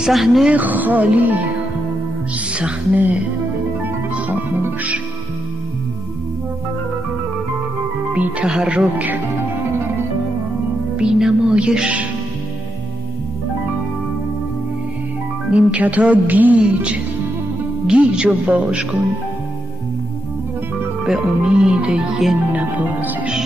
صحنه خالی صحنه خاموش. بی تحرک بی نمایش. نیمکتا گیج گیج و واژ کن. به امید یه نوازش.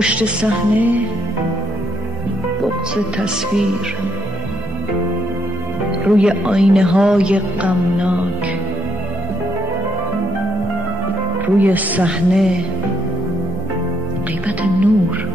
پشت صحنه بغز تصویر. روی آینه های غمناک. روی صحنه غیبت نور.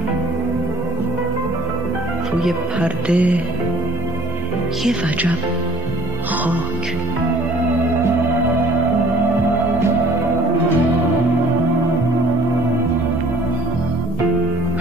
روی پرده یه وجب خاک.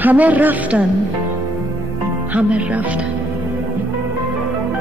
همه رفتن. همه رفتن.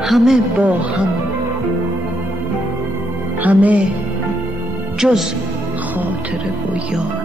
همه با هم. همه جز خاطره و یاد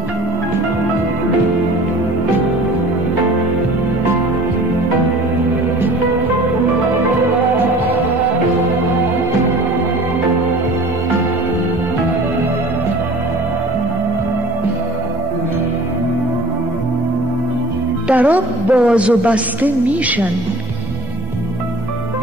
درا باز و بسته میشن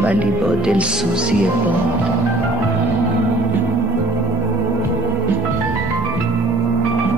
ولی با دلسوزی باد.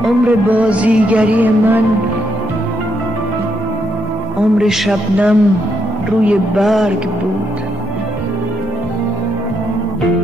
عمر بازیگری من عمر شبنم روی برگ بود.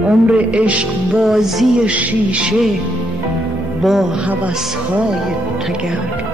عمر عشق بازی شیشه با هوسهای تگرگ.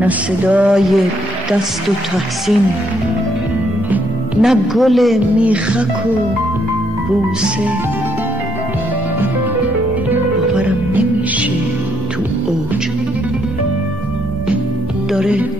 نه صدای دست و تحسین نه گل میخک و بوسه. باورم نمیشه تو اوج داره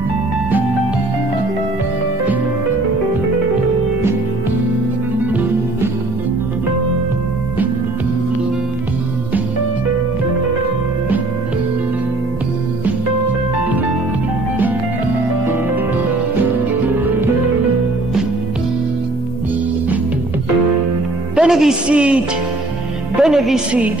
بنویسید.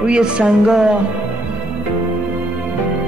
روی سنگا.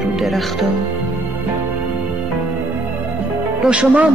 رو درختا. با شما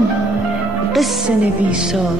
قصه نویسا.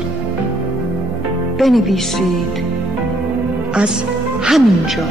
بنویسید. از همینجا.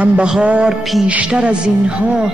چند بهار پیشتر از اینها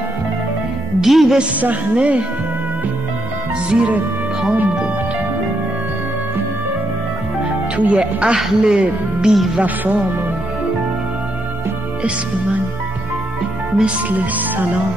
دیو صحنه زیر پام بود. توی اهل بی وفامون اسم من مثل سلام.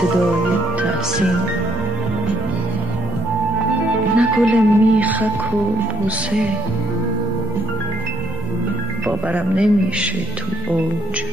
صدای تحسین. نه گل میخک و بوسه. باورم نمیشه تو اوج.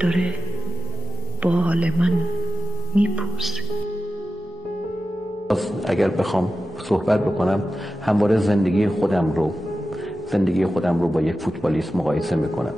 داره بال من میپوسه. اگر بخوام صحبت بکنم همواره زندگی خودم رو زندگی خودم رو با یک فوتبالیست مقایسه می‌کنم.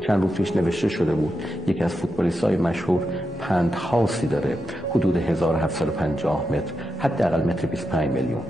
چند روز پیش نوشته شده بود یکی از فوتبالیست های مشهور پند هاوسی داره حدود 1750 متر حداقل متر 25 میلیون.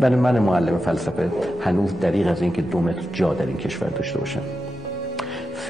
برای من معلم فلسفه هنوز دریغ از اینکه دو متر جا در این کشور داشته باشم.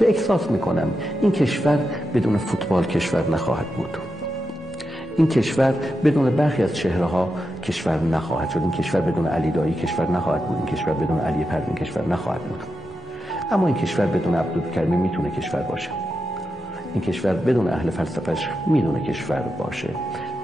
احساس می‌کنم این کشور بدون فوتبال کشور نخواهد بود. این کشور بدون برخی از چهره ها کشور نخواهد شد. این کشور بدون علی دایی کشور نخواهد بود. این کشور بدون علی پروین کشور نخواهد بود. اما این کشور بدون عبدالکرمی می‌تونه کشور باشه. این کشور بدون اهل فلسفهش می‌دونه کشور باشه.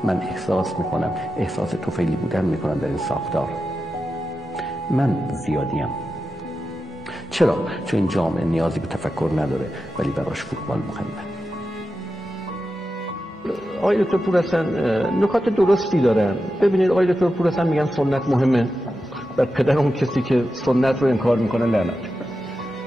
من احساس می‌کنم احساس توفیلی بودن می‌کنم در این ساختار. من زیادیم. چرا؟ چون این جامعه نیازی به تفکر نداره ولی براش فوتبال مهمه. آقای دکتر پور نکات درستی دارن. ببینید آقای دکتر پور میگن سنت مهمه. بر پدر اون کسی که سنت رو انکار می‌کنه لعنت.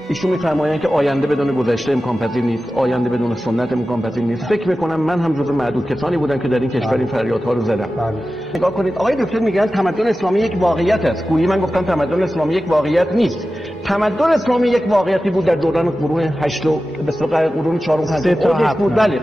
ایشون میفرمایند که آینده بدون گذشته امکان پذیر نیست آینده بدون سنت امکان پذیر نیست. فکر می‌کنم من هم جزو معدود کسانی بودم که در این کشور این فریادها رو زدم. بله. نگاه کنید آقای دکتر میگن تمدن اسلامی یک واقعیت است. گویی من گفتم تمدن اسلامی یک واقعیت نیست. تمدن اسلامی یک واقعیتی بود در دوران قرون 8 و به قرون 4 و 5 بود. بله.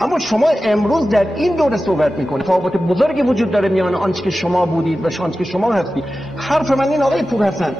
اما شما امروز در این دوره صحبت می‌کنید. تفاوت بزرگی وجود داره میان آنچه که شما بودید و آنچه که شما هستید. حرف من این آقای پور هستن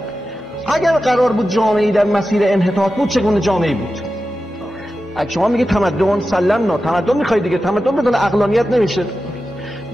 اگر قرار بود جامعه در مسیر انحطاط بود چگونه جامعه بود؟ اگه شما میگه تمدن سلم نه تمدن می‌خوای دیگه. تمدن بدون اقلانیت نمیشه.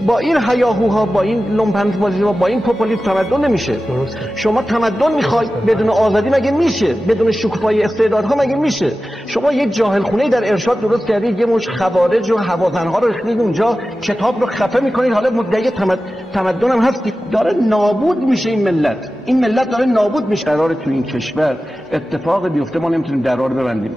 با این هیاهوها با این لومپند بازی و با این پوپولیسم تمدن نمیشه. درسته. شما تمدن می‌خوای بدون آزادی مگه میشه؟ بدون شکوفایی استعدادها مگه میشه؟ شما یک جاهل خونه در ارشاد درست کردید یه مش خوارج و هوازنها رو ریختید اونجا کتاب رو خفه می‌کنید حالا مدعی تمد... تمدن هم هست داره نابود میشه این ملت. این ملت داره نابود میشه. قرار تو این کشور اتفاق بیفته ما نمی‌تونیم درار ببندیم.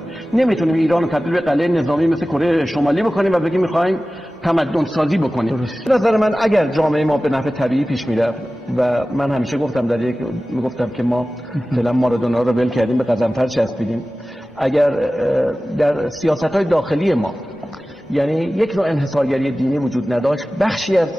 نمی‌تونیم ایران رو تبدیل به قلعه نظامی مثل کره شمالی بکنیم و بگیم می‌خوایم تمدن سازی بکنیم نظر من اگر جامعه ما به نفع طبیعی پیش می‌رفت و من همیشه گفتم در یک می‌گفتم که ما فعلا مارادونا رو ول کردیم به قزنفر چسبیدیم. اگر در سیاست های داخلی ما یعنی یک نوع انحصارگری دینی وجود نداشت بخشی از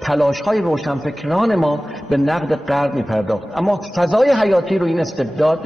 تلاش های روشنفکران ما به نقد غرب می پرداخت اما فضای حیاتی رو این استبداد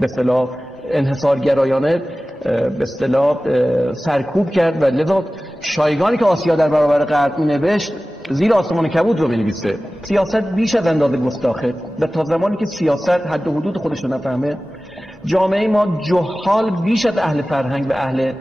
به صلاح انحصارگرایانه به اصطلاح سرکوب کرد و لذا شایگانی که آسیا در برابر غرب می نوشت زیر آسمان کبود رو بنویسه سیاست بیش از اندازه گستاخه. و تا زمانی که سیاست حد و حدود خودش رو نفهمه جامعه ما جهال بیش از اهل فرهنگ و اهل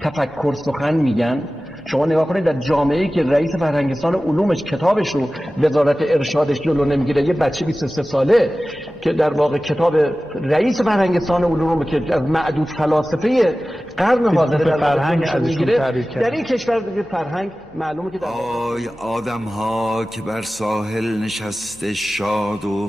تفکر سخن میگن. شما نگاه کنید در جامعه که رئیس فرهنگستان علومش کتابش رو وزارت ارشادش جلو نمی‌گیره یه بچه 23 ساله که در واقع کتاب رئیس فرهنگستان علوم رو که از معدود فلاسفه قرن حاضر در فرهنگ می‌گیره در این کشور فرهنگ معلومه که در آی آدم ها که بر ساحل نشسته شاد و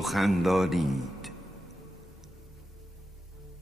خندانید.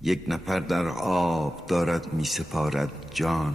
یک نفر در آب دارد می سپارد جان.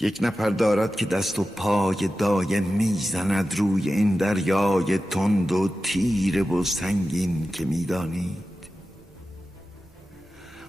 یک نفر دارد که دست و پای دایم می‌زند روی این دریای تند و تیر و سنگین که می‌دانید.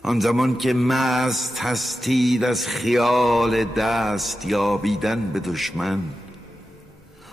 آن زمان که مست هستید از خیال دست یابیدن به دشمن.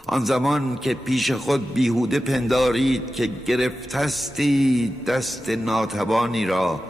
آن زمان که پیش خود بیهوده پندارید که گرفت هستید دست ناتوانی را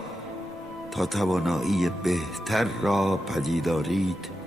تا توانایی بهتر را پدیدارید.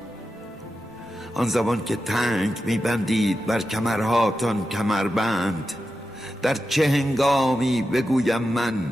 آن زمان که تنگ میبندید بر کمرهاتان کمربند. در چه هنگامی بگویم من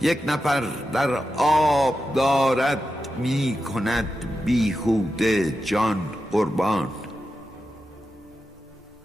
یک نفر در آب دارد می کند بیهوده جان قربان.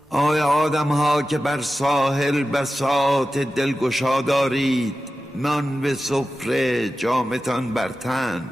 آیا آدم ها که بر ساحل بسات دلگشا دارید نان به سفره جامتان بر تن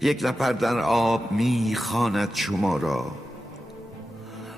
یک نفر در آب می‌خواند شما را.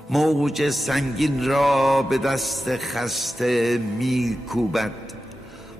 موج سنگین را به دست خسته میکوبد.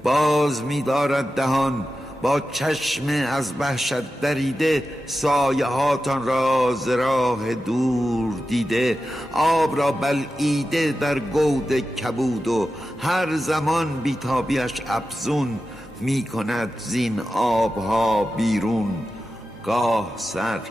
باز میدارد دهان با چشم از وحشت دریده سایه هاتان را ز راه دور دیده. آب را بلعیده در گود کبود و هر زمان بیتابیش افزون می کند زین آبها بیرون. گاه سر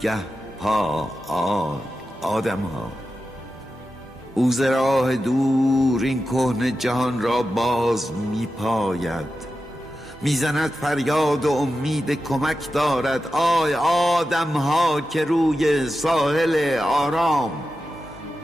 گه پا آدم ها او راه دور این کهنه جهان را باز می پاید می‌زند فریاد و امید کمک دارد. آی آدم ها که روی ساحل آرام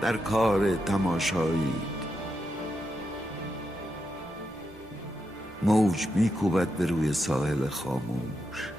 در کار تماشایی. موج میکوبد به روی ساحل خاموش.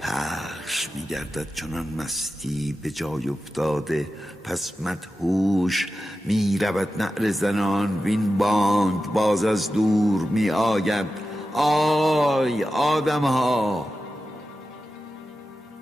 پخش میگردد چنان مستی به جای افتاده. پس مدهوش می‌رود نعر زنان. وین بانگ باز از دور می آید آی آدم ها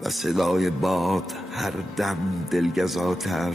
و صدای باد هر دم دلگزاتر.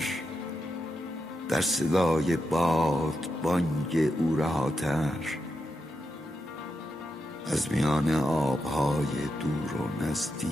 در صدای باد بانگ او رهاتر. از میان آبهای دور و نزدیک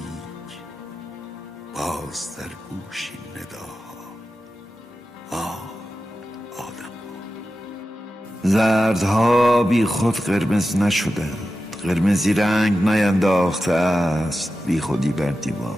باز در گوشی نداها. آه آدم زردها بی خود قرمز نشدند. قرمزی رنگ نینداخته است بی خودی بر دیوار.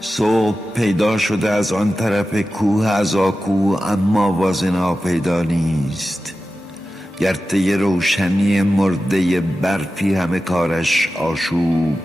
صبح پیدا شده از آن طرف کوه از آکو اما وازنا پیدا نیست. گرته روشنی مرده برفی همه کارش آشوب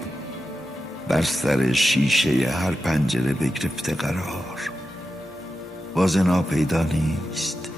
بر سر شیشه هر پنجره بگرفته قرار. وازنا پیدا نیست.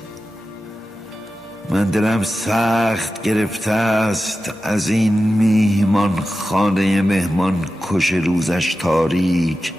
من دلم سخت گرفته است از این میهمان خانه مهمان کش روزش تاریک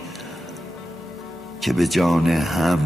که به جان هم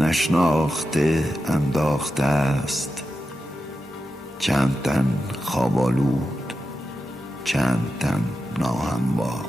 نشناخته انداخته است. چند تن خوابالود چند تن ناهموار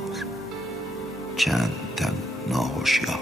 چند تن ناهوشیار.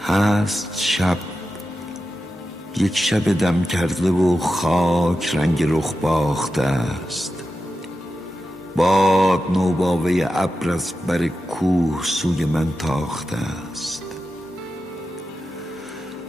هست شب یک شب دم کرده و خاک رنگ رخ باخته است. باد نوباوه ابر از بر کوه سوی من تاخته است.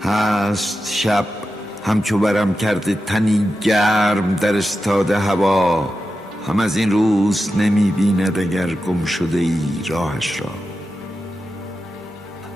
هست شب همچو برم کرده تنی گرم در استاده هوا. هم از این روز نمی بیند اگر گم شده ای راهش را.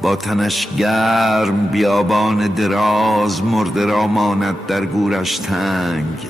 با تنش گرم بیابان دراز مرده را ماند در گورش تنگ.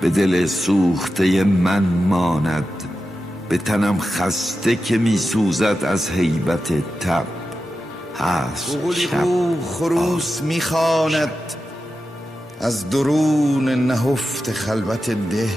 به دل سوخته من ماند به تنم خسته که می سوزد از حیبت تب. هست شب. خروس می‌خواند از درون نهفت خلوت ده.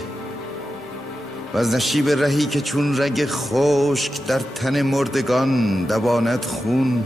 و از نشیب رهی که چون رگ خشک در تن مردگان دواند خون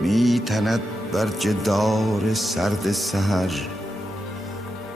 میتند بر جدار سرد سهر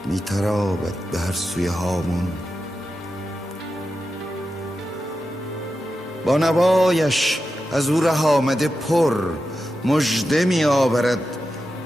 میترابد به هر سوی هامون. با نوایش از او ره آمده پر مژده می آورد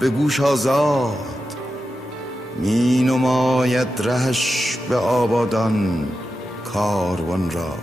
به گوش آزاد. می نماید رهش به آبادان کاروان را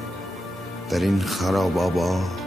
در این خراب آباد.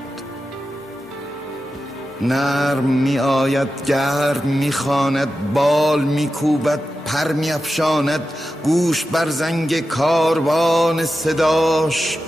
نرم می آید گرم می خاند بال می کوبد پر می افشاند گوش بر زنگ کاروان صداش.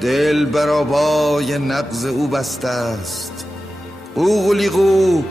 دل برابای نقض او بسته است. او غلیقو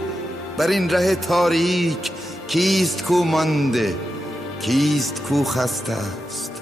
بر این ره تاریک کیست کو مانده کیست کو خسته است؟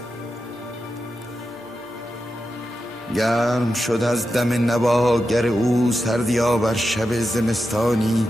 گرم شد از دم نواگر او سردیا بر شب زمستانی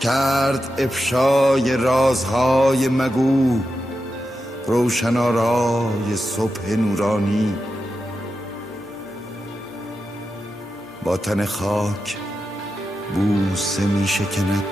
کرد افشای رازهای مگو روشنارای صبح نورانی. با تن خاک بوسه می شکند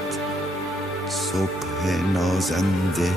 صبح نازنده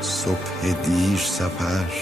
صبح دیر سفر.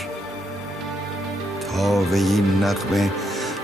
آوه این نقمه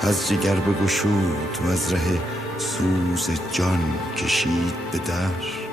از جگر بگشود و از ره سوز جان کشید به در.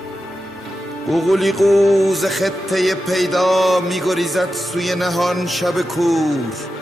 قوقلی قوز خطه پیدا میگریزد سوی نهان شب کور.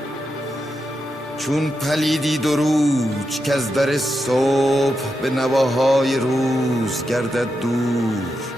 چون پلیدی دروج که از در صبح به نواهای روز گردد دور.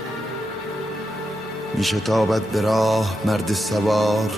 میشتابد به راه مرد سوار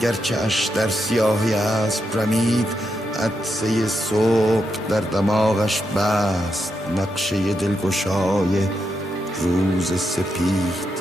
گرچه اش در سیاهی اسب رمید عدسه صبح در دماغش بست نقشه دلگشای روز سپید.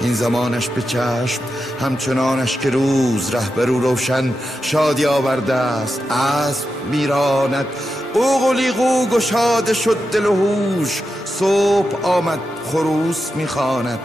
این زمانش به چشم همچنانش که روز رهبرو روشن شادی آورده است. اسب میراند اوغلی گشاده شد دل و هوش. صبح آمد خروس می‌خواند.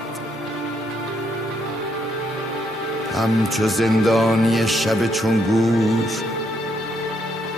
همچو زندانی شب چون گور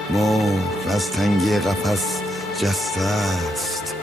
مرغ از تنگی قفس جسته است.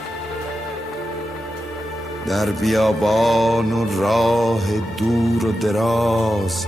در بیابان و راه دور و دراز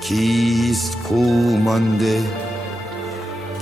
کیست کو مانده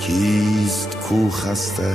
کیست کو خسته؟